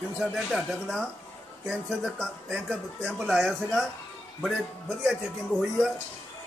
ਜਿਵੇਂ ਸਾਡੇ ਢਾਡਕ ਦਾ ਕੈਂਸਰ ਦਾ ਕ- ਕੈਂਪ ਕੈਂਪ ਲਾਇਆ ਸੀਗਾ, ਬੜੇ ਵਧੀਆ ਚੈਕਿੰਗ ਹੋਈ ਆ,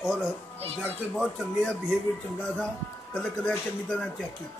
ਔਰ ਡਾਕਟਰ ਬਹੁਤ ਚੰਗੇ ਆ, ਬਿਹੇਵੀਅਰ ਚੰਗਾ ਸੀ, ਕਦੇ ਕਦੇ ਚੰਗੀ ਤਰ੍ਹਾਂ ਚੈੱਕ ਕੀਤਾ।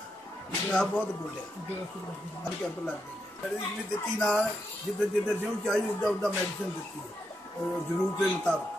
ਜਿਹੜਾ ਬਹੁਤ ਬੋਲਿਆ ਹਰ ਕੈਂਪ ਲੱਗ ਗਿਆ। ਵੀ ਦਿੱਤੀ ਨਾਲ, ਜਿੱਦਾਂ ਜਿੱਦਾਂ ਜਿਉਂ ਚਾਹੀਦੀ ਉਦਾਂ ਉਦਾਂ ਮੈਡੀਸਿਨ ਦਿੱਤੀ। ਹੈ ਉਹ ਜ਼ਰੂਰਤ ਦੇ ਮੁਤਾਬਕ।